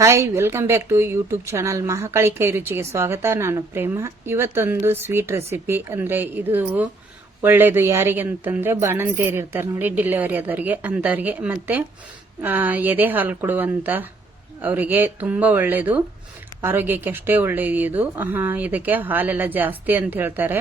Hi welcome back to YouTube channel Mahakali ಕೈ ರುಚಿಗೆ ಸ್ವಾಗತ. ನಾನು ಪ್ರೇಮ. ಇವತ್ತೊಂದು ಸ್ವೀಟ್ ರೆಸಿಪಿ ಅಂದ್ರೆ ಇದು ಒಳ್ಳೇದು ಯಾರಿಗೆ ಅಂತಂದ್ರೆ ಬಾಣಂತಿಯರು ಇರ್ತಾರೆ ನೋಡಿ ಡೆಲಿವರಿ ಆದವ್ರಿಗೆ ಅಂಥವ್ರಿಗೆ ಮತ್ತೆ ಎದೆ ಹಾಲು ಕೊಡುವಂತ ಅವರಿಗೆ ತುಂಬಾ ಒಳ್ಳೇದು. ಆರೋಗ್ಯಕ್ಕೆ ಅಷ್ಟೇ ಒಳ್ಳೇದು ಇದು. ಇದಕ್ಕೆ ಹಾಲೆಲ್ಲ ಜಾಸ್ತಿ ಅಂತ ಹೇಳ್ತಾರೆ.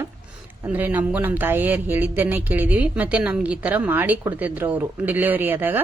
ಅಂದ್ರೆ ನಮಗೂ ನಮ್ಮ ತಾಯಿಯರು ಹೇಳಿದ್ದನ್ನೇ ಕೇಳಿದೀವಿ. ಮತ್ತೆ ನಮ್ಗೆ ಈ ತರ ಮಾಡಿ ಕೊಡ್ತಿದ್ರು ಅವರು. ಡೆಲಿವರಿ ಆದಾಗ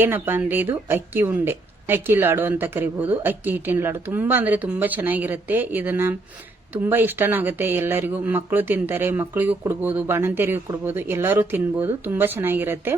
ಏನಪ್ಪಾ ಅಂದ್ರೆ ಇದು ಅಕ್ಕಿ ಉಂಡೆ. ಅಕ್ಕಿ ಲಾಡು ಅಂತ ಕರಿಬಹುದು ಅಕ್ಕಿ ಹಿಟ್ಟಿನ ಲಾಡು ತುಂಬಾ ಅಂದ್ರೆ ತುಂಬಾ ಚೆನ್ನಾಗಿರುತ್ತೆ. ಇದನ್ನ ತುಂಬಾ ಇಷ್ಟನೂ ಆಗುತ್ತೆ ಎಲ್ಲರಿಗೂ. ಮಕ್ಕಳು ತಿಂತಾರೆ ಮಕ್ಕಳಿಗೂ ಕೊಡ್ಬೋದು, ಬಾಣಂತಿಯರಿಗೂ ಕೊಡ್ಬೋದು, ಎಲ್ಲರೂ ತಿನ್ಬೋದು. ತುಂಬಾ ಚೆನ್ನಾಗಿರುತ್ತೆ.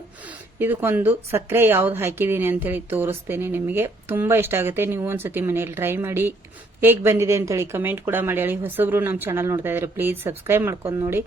ಇದಕ್ಕೊಂದು ಸಕ್ಕರೆ ಯಾವ್ದು ಹಾಕಿದ್ದೀನಿ ಅಂತೇಳಿ ತೋರಿಸ್ತೇನೆ ನಿಮಗೆ. ತುಂಬಾ ಇಷ್ಟ ಆಗುತ್ತೆ. ನೀವು ಒಂದ್ಸತಿ ಮನೆಯಲ್ಲಿ ಟ್ರೈ ಮಾಡಿ. ಹೇಗೆ ಬಂದಿದೆ ಅಂತೇಳಿ ಕಮೆಂಟ್ ಕೂಡ ಮಾಡಿ. ಹೊಸಬ್ರು ನಮ್ಮ ಚಾನಲ್ ನೋಡ್ತಾ ಇದ್ರೆ ಪ್ಲೀಸ್ ಸಬ್ಸ್ಕ್ರೈಬ್ ಮಾಡ್ಕೊಂಡು ನೋಡಿ.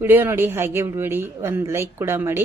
ವಿಡಿಯೋ ನೋಡಿ, ಹಾಗೆ ಬಿಡಬೇಡಿ. ಒಂದು ಲೈಕ್ ಕೂಡ ಮಾಡಿ.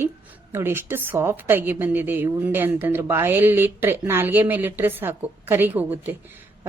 ನೋಡಿ, ಎಷ್ಟು ಸಾಫ್ಟ್ ಆಗಿ ಬಂದಿದೆ ಈ ಉಂಡೆ ಅಂತಂದ್ರೆ. ಬಾಯಲ್ಲಿ ಇಟ್ರೆ, ನಾಲ್ಗೆ ಮೇಲೆ ಇಟ್ಟರೆ ಸಾಕು. ಕರಿಗೆ ಹೋಗುತ್ತೆ.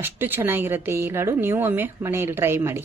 ಅಷ್ಟು ಚೆನ್ನಾಗಿರುತ್ತೆ ಈ ಲಾಡು. ನೀವು ಒಮ್ಮೆ ಮನೆಯಲ್ಲಿ ಟ್ರೈ ಮಾಡಿ.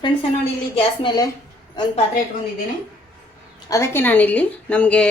ಫ್ರೆಂಡ್ಸ್ ನೋಡಿ, ಇಲ್ಲಿ ಗ್ಯಾಸ್ ಮೇಲೆ ಒಂದು ಪಾತ್ರೆ ಇಟ್ಕೊಂಡಿದ್ದೀನಿ. ಅದಕ್ಕೆ ನಾನಿಲ್ಲಿ ನಮಗೆ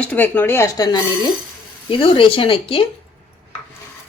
ಎಷ್ಟು ಬೇಕು ನೋಡಿ, ಅಷ್ಟನ್ನು ನಾನಿಲ್ಲಿ. ಇದು ರೇಷನ್ ಅಕ್ಕಿ.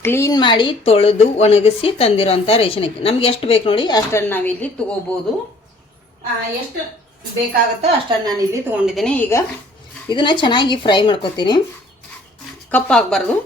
ಕ್ಲೀನ್ ಮಾಡಿ ತೊಳೆದು ಒಣಗಿಸಿ ತಂದಿರೋಂಥ ರೇಷನ್ ಅಕ್ಕಿ. ನಮ್ಗೆ ಎಷ್ಟು ಬೇಕು ನೋಡಿ, ಅಷ್ಟನ್ನು ನಾವಿಲ್ಲಿ ತೊಗೋಬೋದು. ಎಷ್ಟು ಬೇಕಾಗುತ್ತೋ ಅಷ್ಟನ್ನು ನಾನು ಇಲ್ಲಿ ತೊಗೊಂಡಿದ್ದೀನಿ. ಈಗ ಇದನ್ನು ಚೆನ್ನಾಗಿ ಫ್ರೈ ಮಾಡ್ಕೊತೀನಿ. ಕಪ್ ಆಗಬಾರ್ದು.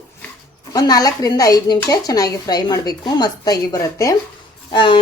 ಒಂದು ನಾಲ್ಕರಿಂದ ಐದು ನಿಮಿಷ ಚೆನ್ನಾಗಿ ಫ್ರೈ ಮಾಡಬೇಕು. ಮಸ್ತಾಗಿ ಬರುತ್ತೆ.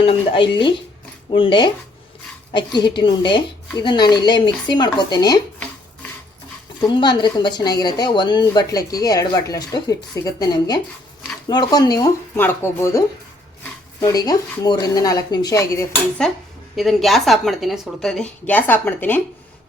ನಮ್ದು ಇಲ್ಲಿ ಉಂಡೆ, ಅಕ್ಕಿ ಹಿಟ್ಟಿನ ಉಂಡೆ. ಇದನ್ನು ನಾನು ಇಲ್ಲೇ ಮಿಕ್ಸಿ ಮಾಡ್ಕೋತೇನೆ. ತುಂಬ ಅಂದರೆ ತುಂಬ ಚೆನ್ನಾಗಿರುತ್ತೆ. ಒಂದು ಬಟ್ಲಕ್ಕಿಗೆ ಎರಡು ಬಟ್ಲಷ್ಟು ಹಿಟ್ಟು ಸಿಗುತ್ತೆ ನಮಗೆ. ನೋಡ್ಕೊಂಡು ನೀವು ಮಾಡ್ಕೋಬೋದು. ನೋಡಿ ಈಗ ಮೂರರಿಂದ ನಾಲ್ಕು ನಿಮಿಷ ಆಗಿದೆ ಫ್ರೆಂಡ್ಸ ಇದನ್ನು ಗ್ಯಾಸ್ ಆಫ್ ಮಾಡ್ತೀನಿ, ಸುಡ್ತದೆ. ಗ್ಯಾಸ್ ಆಫ್ ಮಾಡ್ತೀನಿ.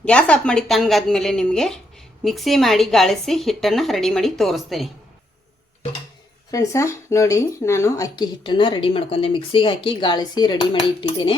ಗ್ಯಾಸ್ ಆಫ್ ಮಾಡಿ ತಣ್ಣಗಾದ್ಮೇಲೆ ನಿಮಗೆ ಮಿಕ್ಸಿ ಮಾಡಿ ಗಾಳಿಸಿ ಹಿಟ್ಟನ್ನು ರೆಡಿ ಮಾಡಿ ತೋರಿಸ್ತೇನೆ. ಫ್ರೆಂಡ್ಸ ನೋಡಿ ನಾನು ಅಕ್ಕಿ ಹಿಟ್ಟನ್ನು ರೆಡಿ ಮಾಡ್ಕೊಂಡೆ. ಮಿಕ್ಸಿಗೆ ಹಾಕಿ ಗಾಳಿಸಿ ರೆಡಿ ಮಾಡಿ ಇಟ್ಟಿದ್ದೇನೆ.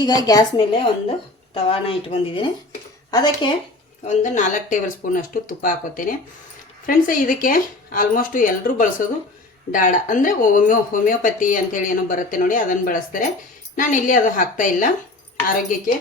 ಈಗ ಗ್ಯಾಸ್ ಮೇಲೆ ಒಂದು ತವಾನ ಇಟ್ಕೊಂಡಿದ್ದೀನಿ. ಅದಕ್ಕೆ ಒಂದು ನಾಲ್ಕು ಟೇಬಲ್ ಸ್ಪೂನಷ್ಟು ತುಪ್ಪ ಹಾಕೋತೇನೆ. ಫ್ರೆಂಡ್ಸ್ ಇದಕ್ಕೆ ಆಲ್ಮೋಸ್ಟು ಎಲ್ಲರೂ ಬಳಸೋದು ಡಾಡ ಅಂದರೆ ಹೋಮಿಯೋ, ಹೋಮಿಯೋಪತಿ ಅಂತೇಳಿ ಏನೋ ಬರುತ್ತೆ ನೋಡಿ, ಅದನ್ನು ಬಳಸ್ತಾರೆ. ನಾನು ಇಲ್ಲಿ ಅದು ಹಾಕ್ತಾ ಇಲ್ಲ. ಆರೋಗ್ಯಕ್ಕೆ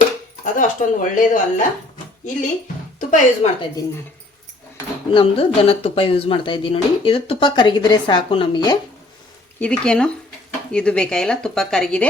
ಅದು ಅಷ್ಟೊಂದು ಒಳ್ಳೆಯದು ಅಲ್ಲ. ಇಲ್ಲಿ ತುಪ್ಪ ಯೂಸ್ ಮಾಡ್ತಾ ಇದ್ದೀನಿ ನಾನು. ನಮ್ಮದು ದನದ ತುಪ್ಪ ಯೂಸ್ ಮಾಡ್ತಾ ಇದ್ದೀನಿ ನೋಡಿ. ಇದು ತುಪ್ಪ ಕರಗಿದ್ರೆ ಸಾಕು ನಮಗೆ. ಇದಕ್ಕೇನು? ಇದು ಬೇಕಾಗಿಲ್ಲ ತುಪ್ಪ ಕರಗಿದೆ.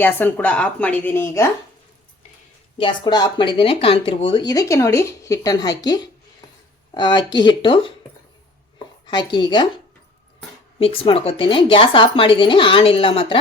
ಗ್ಯಾಸನ್ನು ಕೂಡ ಆಫ್ ಮಾಡಿದ್ದೀನಿ ಈಗ. ಗ್ಯಾಸ್ ಕೂಡ ಆಫ್ ಮಾಡಿದ್ದೇನೆ, ಕಾಣ್ತಿರ್ಬೋದು. ಇದಕ್ಕೆ ನೋಡಿ ಹಿಟ್ಟನ್ನು ಹಾಕಿ ಅಕ್ಕಿ ಹಿಟ್ಟು ಹಾಕಿ ಈಗ. ಮಿಕ್ಸ್ ಮಾಡ್ಕೊತೀನಿ. ಗ್ಯಾಸ್ ಆಫ್ ಮಾಡಿದ್ದೀನಿ ಇಲ್ಲ ಮಾತ್ರ.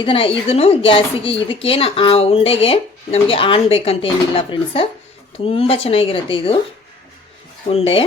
ಇದನ್ನು ಇದನ್ನು ಗ್ಯಾಸಿಗೆ, ಇದಕ್ಕೇನು, ಆ ಉಂಡೆಗೆ ನಮಗೆ ಆಣ್ ಬೇಕಂತ ಏನಿಲ್ಲ ಫ್ರೆಂಡ್ಸ. ತುಂಬ ಚೆನ್ನಾಗಿರುತ್ತೆ ಇದು ಉಂಡೆ.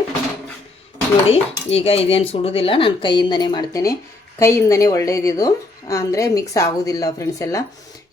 ನೋಡಿ, ಈಗ ಇದೇನು ಸುಡೋದಿಲ್ಲ, ನಾನು ಕೈಯಿಂದನೇ ಮಾಡ್ತೇನೆ. ಕೈಯಿಂದನೇ ಒಳ್ಳೇದಿದು. ಅಂದರೆ ಮಿಕ್ಸ್ ಆಗೋದಿಲ್ಲ ಫ್ರೆಂಡ್ಸ್ ಎಲ್ಲ.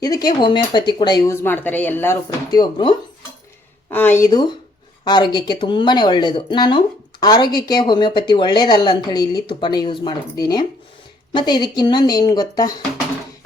ಇದಕ್ಕೆ ಹೋಮಿಯೋಪತಿ ಕೂಡ ಯೂಸ್ ಮಾಡ್ತಾರೆ ಎಲ್ಲರೂ ಪ್ರತಿಯೊಬ್ಬರು ಇದು ಆರೋಗ್ಯಕ್ಕೆ ತುಂಬಾ ಒಳ್ಳೆಯದು ನಾನು ಆರೋಗ್ಯಕ್ಕೆ ಹೋಮಿಯೋಪತಿ ಒಳ್ಳೇದಲ್ಲ ಅಂಥೇಳಿ ಇಲ್ಲಿ ತುಪ್ಪನ ಯೂಸ್ ಮಾಡ್ತಿದ್ದೀನಿ. ಮತ್ತು ಇದಕ್ಕೆ ಇನ್ನೊಂದು ಏನು ಗೊತ್ತಾ?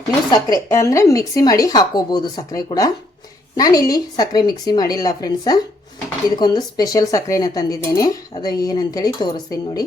ನೀವು ಸಕ್ಕರೆ ಅಂದರೆ ಮಿಕ್ಸಿ ಮಾಡಿ ಹಾಕೋಬೋದು ಸಕ್ಕರೆ ಕೂಡ. ನಾನಿಲ್ಲಿ ಸಕ್ಕರೆ ಮಿಕ್ಸಿ ಮಾಡಿಲ್ಲ ಫ್ರೆಂಡ್ಸ ಇದಕ್ಕೊಂದು ಸ್ಪೆಷಲ್ ಸಕ್ಕರೆನ ತಂದಿದ್ದೇನೆ. ಅದು ಏನಂತೇಳಿ ತೋರಿಸ್ತೀನಿ ನೋಡಿ.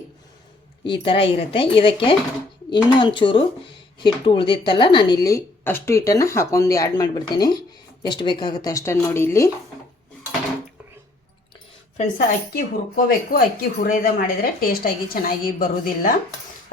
ಈ ಥರ ಇರುತ್ತೆ. ಇದಕ್ಕೆ ಇನ್ನೂ ಒಂಚೂರು ಹಿಟ್ಟು ಉಳಿದಿತ್ತಲ್ಲ, ನಾನಿಲ್ಲಿ ಅಷ್ಟು ಹಿಟ್ಟನ್ನು ಹಾಕೊಂಡು ಆ್ಯಡ್ ಮಾಡಿಬಿಡ್ತೀನಿ. ಎಷ್ಟು ಬೇಕಾಗುತ್ತೆ ಅಷ್ಟನ್ನು ನೋಡಿ ಇಲ್ಲಿ. ಫ್ರೆಂಡ್ಸ್ ಅಕ್ಕಿ ಹುರ್ಕೋಬೇಕು. ಅಕ್ಕಿ ಹುರಿದ ಮಾಡಿದರೆ ಟೇಸ್ಟಾಗಿ ಚೆನ್ನಾಗಿ ಬರೋದಿಲ್ಲ.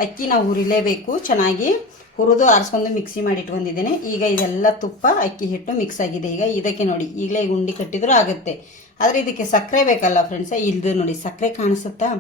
ಅಕ್ಕಿ ನಾವು ಹುರಿಲೇಬೇಕು. ಚೆನ್ನಾಗಿ ಹುರಿದು ಆರಿಸ್ಕೊಂಡು ಮಿಕ್ಸಿ ಮಾಡಿ ಇಟ್ಕೊಂಡಿದ್ದೇನೆ. ಈಗ ಇದೆಲ್ಲ ತುಪ್ಪ, ಅಕ್ಕಿ ಹಿಟ್ಟು ಮಿಕ್ಸ್ ಆಗಿದೆ. ಈಗ ಇದಕ್ಕೆ ನೋಡಿ, ಈಗಲೇ ಉಂಡೆ ಕಟ್ಟಿದರೂ ಆಗುತ್ತೆ. ಆದರೆ ಇದಕ್ಕೆ ಸಕ್ಕರೆ ಬೇಕಲ್ಲ ಫ್ರೆಂಡ್ಸ ಇಲ್ಲದು ನೋಡಿ, ಸಕ್ಕರೆ ಕಾಣಿಸುತ್ತಾ?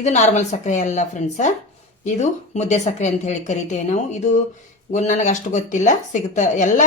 ಇದು ನಾರ್ಮಲ್ ಸಕ್ಕರೆ ಅಲ್ಲ ಫ್ರೆಂಡ್ಸ ಇದು ಮುದ್ದೆ ಸಕ್ಕರೆ ಅಂತ ಹೇಳಿ ಕರಿತೇವೆ ನಾವು. ಇದು ನನಗೆ ಅಷ್ಟು ಗೊತ್ತಿಲ್ಲ. ಸಿಗುತ್ತೆ? ಎಲ್ಲ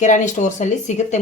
ಕಿರಾಣಿ ಸ್ಟೋರ್ಸಲ್ಲಿ ಸಿಗುತ್ತೆ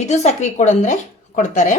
ಮಿದು ಸಕ್ಕರೆ ಕೊಡಂದ್ರೆ ಕೊಡ್ತಾರೆ.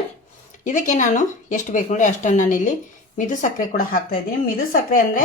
ಇದಕ್ಕೆ ನಾನು ಎಷ್ಟು ಬೇಕು ನೋಡಿ ಅಷ್ಟನ್ನು ನಾನಿಲ್ಲಿ ಮಿದು ಸಕ್ಕರೆ ಕೂಡ ಹಾಕ್ತಾ ಇದ್ದೀನಿ. ಮಿದು ಸಕ್ಕರೆ ಅಂದರೆ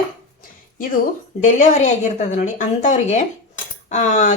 ಇದು ಡೆಲಿವರಿ ಆಗಿರ್ತದೆ ನೋಡಿ. ಅಂಥವ್ರಿಗೆ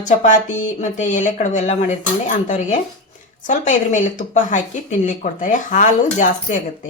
ಚಪಾತಿ ಮತ್ತು ಎಲೆ ಕಡುಬು ಎಲ್ಲ ಮಾಡಿರ್ತೀನಿ ನೋಡಿ. ಅಂಥವ್ರಿಗೆ ಸ್ವಲ್ಪ ಇದ್ರ ಮೇಲೆ ತುಪ್ಪ ಹಾಕಿ ತಿನ್ಲಿಕ್ಕೆ ಕೊಡ್ತಾರೆ. ಹಾಲು ಜಾಸ್ತಿ ಆಗುತ್ತೆ.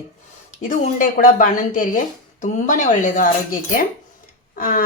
ಇದು ಉಂಡೆ ಕೂಡ ಬಾಣಂತಿಯರಿಗೆ ತುಂಬಾ ಒಳ್ಳೆಯದು ಆರೋಗ್ಯಕ್ಕೆ.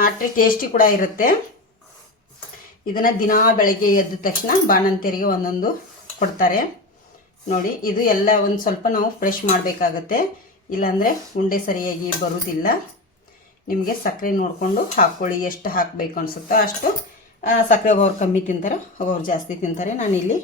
ಅಟ್ರೆ ಟೇಸ್ಟಿ ಕೂಡ ಇರುತ್ತೆ. ಇದನ್ನು ದಿನಾ ಬೆಳಗ್ಗೆ ಎದ್ದ ತಕ್ಷಣ ಬಾಣಂತಿಯರಿಗೆ ಒಂದೊಂದು ಕೊಡ್ತಾರೆ. ನೋಡಿ, ಇದು ಎಲ್ಲ ಒಂದು ಸ್ವಲ್ಪ ನಾವು ಫ್ರೆಶ್ ಮಾಡಬೇಕಾಗತ್ತೆ. ಇಲ್ಲಾಂದರೆ ಉಂಡೆ ಸರಿಯಾಗಿ ಬರುವುದಿಲ್ಲ ನಿಮಗೆ ಸಕ್ಕರೆ ನೋಡಿಕೊಂಡು ಹಾಕ್ಕೊಳ್ಳಿ, ಎಷ್ಟು ಹಾಕಬೇಕು ಅನಿಸುತ್ತೋ ಅಷ್ಟು. ಸಕ್ಕರೆ ಒಬ್ಬರು ಕಮ್ಮಿ ತಿಂತಾರೆ ಒಬ್ಬರು ಜಾಸ್ತಿ ತಿಂತಾರೆ. ನಾನು ಇಲ್ಲಿ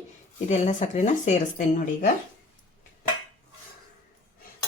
ಇದೆಲ್ಲ ಸಕ್ಕರೆನ ಸೇರಿಸ್ತೇನೆ ನೋಡಿ ಈಗ.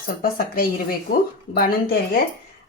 ಸ್ವಲ್ಪ ಸಕ್ಕರೆ ಇರಬೇಕು. ಬಾಣಂತಿಯರಿಗೆ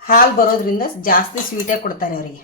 ಹಾಲು ಬರೋದ್ರಿಂದ ಜಾಸ್ತಿ ಸ್ವೀಟೇ ಕೊಡ್ತಾರೆ ಅವರಿಗೆ.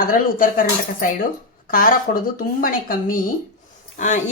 ಅದರಲ್ಲೂ ಉತ್ತರ ಕರ್ನಾಟಕ ಸೈಡು ಖಾರ ಕೊಡೋದು ತುಂಬಾ ಕಮ್ಮಿ.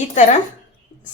ಈ ಥರ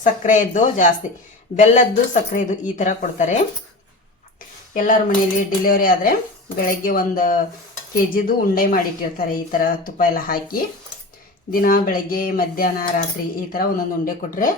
ಸಕ್ಕರೆಯದ್ದು ಜಾಸ್ತಿ. ಬೆಲ್ಲದ್ದು ಸಕ್ಕರೆದು ಈ ಥರ ಕೊಡ್ತಾರೆ. ಎಲ್ಲರ ಮನೆಯಲ್ಲಿ ಡೆಲಿವರಿ ಆದರೆ ಬೆಳಗ್ಗೆ ಒಂದು ಕೆ ಜಿದು ಉಂಡೆ ಮಾಡಿಟ್ಟಿರ್ತಾರೆ ಈ ಥರ ತುಪ್ಪ ಎಲ್ಲ ಹಾಕಿ. ದಿನ ಬೆಳಗ್ಗೆ, ಮಧ್ಯಾಹ್ನ, ರಾತ್ರಿ ಈ ಥರ ಒಂದೊಂದು ಉಂಡೆ ಕೊಟ್ಟರೆ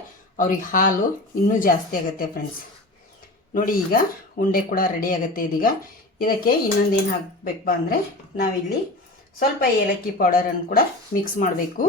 ಅವ್ರಿಗೆ ಹಾಲು ಇನ್ನೂ ಜಾಸ್ತಿ ಆಗುತ್ತೆ ಫ್ರೆಂಡ್ಸ್ ನೋಡಿ ಈಗ ಉಂಡೆ ಕೂಡ ರೆಡಿ ಆಗುತ್ತೆ ಇದೀಗ. ಇದಕ್ಕೆ ಇನ್ನೊಂದು ಏನು ಹಾಕಬೇಕಪ್ಪ ಅಂದರೆ ನಾವಿಲ್ಲಿ ಸ್ವಲ್ಪ ಏಲಕ್ಕಿ ಪೌಡರನ್ನು ಕೂಡ ಮಿಕ್ಸ್ ಮಾಡಬೇಕು.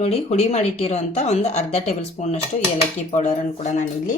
ನೋಡಿ ಹುಡಿ ಮಾಡಿಟ್ಟಿರೋಂಥ ಒಂದು ಅರ್ಧ ಟೇಬಲ್ ಸ್ಪೂನಷ್ಟು ಏಲಕ್ಕಿ ಪೌಡರನ್ನು ಕೂಡ ನಾನಿಲ್ಲಿ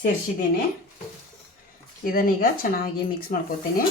ಸೇರಿಸಿದ್ದೇನೆ. ಇದನ್ನೀಗ ಚೆನ್ನಾಗಿ ಮಿಕ್ಸ್ ಮಾಡ್ಕೋತೀನಿ.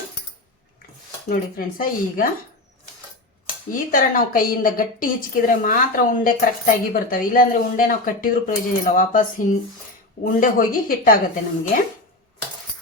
ನೋಡಿ ಫ್ರೆಂಡ್ಸ ಈಗ ಈ ಥರ ನಾವು ಕೈಯಿಂದ ಗಟ್ಟಿ ಹಿಚ್ಕಿದ್ರೆ ಮಾತ್ರ ಉಂಡೆ ಕರೆಕ್ಟಾಗಿ ಬರ್ತವೆ. ಇಲ್ಲಾಂದರೆ ಉಂಡೆ ನಾವು ಕಟ್ಟಿದ್ರೂ ಪ್ರಯೋಜನ ಇಲ್ಲ. ವಾಪಸ್ ಹಿನ್, ಉಂಡೆ ಹೋಗಿ ಹಿಟ್ಟಾಗುತ್ತೆ ನಮಗೆ.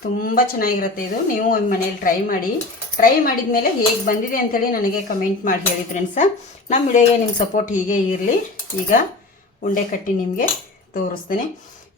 ತುಂಬ ಚೆನ್ನಾಗಿರುತ್ತೆ ಇದು. ನೀವು ಒಂದು ಮನೇಲಿ ಟ್ರೈ ಮಾಡಿ. ಟ್ರೈ ಮಾಡಿದ ಮೇಲೆ ಹೇಗೆ ಬಂದಿದೆ ಅಂಥೇಳಿ ನನಗೆ ಕಮೆಂಟ್ ಮಾಡಿ ಹೇಳಿ ಫ್ರೆಂಡ್ಸ ನಮ್ಮ ವಿಡಿಯೋಗೆ ನಿಮ್ಮ ಸಪೋರ್ಟ್ ಹೀಗೆ ಇರಲಿ. ಈಗ ಉಂಡೆ ಕಟ್ಟಿ ನಿಮಗೆ ತೋರಿಸ್ತೀನಿ.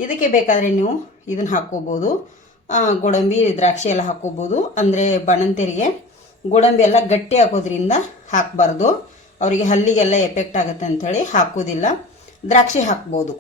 ಇದಕ್ಕೆ ಬೇಕಾದರೆ ನೀವು ಇದನ್ನು ಹಾಕ್ಕೋಬೋದು. ಗೋಡಂಬಿ, ದ್ರಾಕ್ಷಿ ಎಲ್ಲ ಹಾಕ್ಕೋಬೋದು. ಅಂದರೆ ಬಣಂತೆರಿಗೆ ಗೋಡಂಬಿ ಎಲ್ಲ ಗಟ್ಟಿ ಹಾಕೋದ್ರಿಂದ ಹಾಕಬಾರ್ದು. ಅವರಿಗೆ ಹಲ್ಲಿಗೆಲ್ಲ ಎಫೆಕ್ಟ್ ಆಗುತ್ತೆ ಅಂಥೇಳಿ ಹಾಕೋದಿಲ್ಲ. ದ್ರಾಕ್ಷಿ ಹಾಕ್ಬೋದು.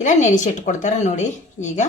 ಇಲ್ಲ ನೆನೆಸಿಟ್ಕೊಡ್ತಾರೆ ನೋಡಿ. ಈಗ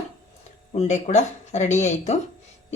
ಉಂಡೆ ಕೂಡ ರೆಡಿ ಆಯಿತು.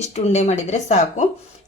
ಇಷ್ಟು ಉಂಡೆ ಮಾಡಿದರೆ ಸಾಕು.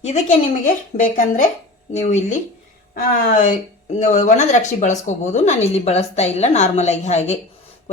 ಇದಕ್ಕೆ ನಿಮಗೆ ಬೇಕಂದರೆ ನೀವು ಇಲ್ಲಿ ಒಣದ್ರಾಕ್ಷಿ ಒಣ ದ್ರಾಕ್ಷಿ ಬಳಸ್ಕೋಬೋದು. ನಾನು ಇಲ್ಲಿ ಬಳಸ್ತಾ ಇಲ್ಲ ನಾರ್ಮಲಾಗಿ ಹಾಗೆ.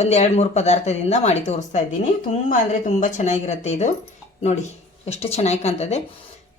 ಒಂದು ಎರಡು ಮೂರು ಪದಾರ್ಥದಿಂದ ಮಾಡಿ ತೋರಿಸ್ತಾ ಇದ್ದೀನಿ. ತುಂಬ ಅಂದರೆ ತುಂಬ ಚೆನ್ನಾಗಿರುತ್ತೆ ಇದು. ನೋಡಿ, ಎಷ್ಟು ಚೆನ್ನಾಗಿ ಕಾಣ್ತದೆ.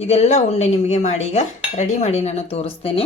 ಇದೆಲ್ಲ ಉಂಡೆ ನಿಮಗೆ ಮಾಡಿ ಈಗ ರೆಡಿ ಮಾಡಿ ನಾನು ತೋರಿಸ್ತೇನೆ.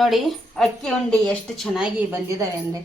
ನೋಡಿ, ಅಕ್ಕಿ ಉಂಡೆ ಎಷ್ಟು ಚೆನ್ನಾಗಿ ಬಂದಿದ್ದಾವೆ ಅಂದರೆ.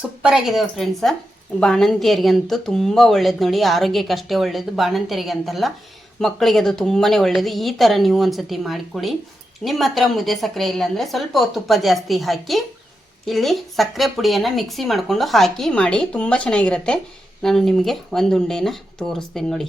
ಸೂಪರಾಗಿದ್ದಾವೆ ಫ್ರೆಂಡ್ಸ. ಬಾಣಂತಿಯರಿಗಂತೂ ತುಂಬ ಒಳ್ಳೇದು ನೋಡಿ, ಆರೋಗ್ಯಕ್ಕೆ ಅಷ್ಟೇ ಒಳ್ಳೆಯದು ಬಾಣಂತಿಯರಿಗೆ ಅಂತಲ್ಲ ಮಕ್ಕಳಿಗೆ ಅದು ತುಂಬಾ ಒಳ್ಳೆಯದು ಈ ಥರ ನೀವು ಒಂದ್ಸತಿ ಮಾಡಿಕೊಡಿ ನಿಮ್ಮ ಹತ್ರ ಮುದ್ದೆ ಸಕ್ಕರೆ ಇಲ್ಲ ಅಂದರೆ ಸ್ವಲ್ಪ ತುಪ್ಪ ಜಾಸ್ತಿ ಹಾಕಿ, ಇಲ್ಲಿ ಸಕ್ಕರೆ ಪುಡಿಯನ್ನು ಮಿಕ್ಸಿ ಮಾಡಿಕೊಂಡು ಹಾಕಿ ಮಾಡಿ, ತುಂಬ ಚೆನ್ನಾಗಿರುತ್ತೆ. ನಾನು ನಿಮಗೆ ಒಂದು ಉಂಡೆನ ತೋರಿಸ್ತೀನಿ ನೋಡಿ.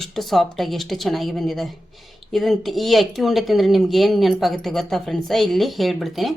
ಎಷ್ಟು ಸಾಫ್ಟಾಗಿ ಎಷ್ಟು ಚೆನ್ನಾಗಿ ಬಂದಿದೆ. ಇದನ್ನು ಈ ಅಕ್ಕಿ ಉಂಡೆ ತಿಂದರೆ ನಿಮ್ಗೆ ಏನು ನೆನಪಾಗುತ್ತೆ ಗೊತ್ತಾ ಫ್ರೆಂಡ್ಸ ಇಲ್ಲಿ ಹೇಳ್ಬಿಡ್ತೀನಿ.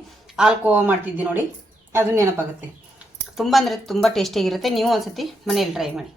ಆಲ್ಕೋವಾ ಮಾಡ್ತಿದ್ದೆ ನೋಡಿ, ಅದು ನೆನಪಾಗುತ್ತೆ. ತುಂಬ ಅಂದರೆ ತುಂಬ ಟೇಸ್ಟಿಯಾಗಿರುತ್ತೆ ನೀವು ಒಂದ್ಸತಿ ಮನೇಲಿ ಟ್ರೈ ಮಾಡಿ.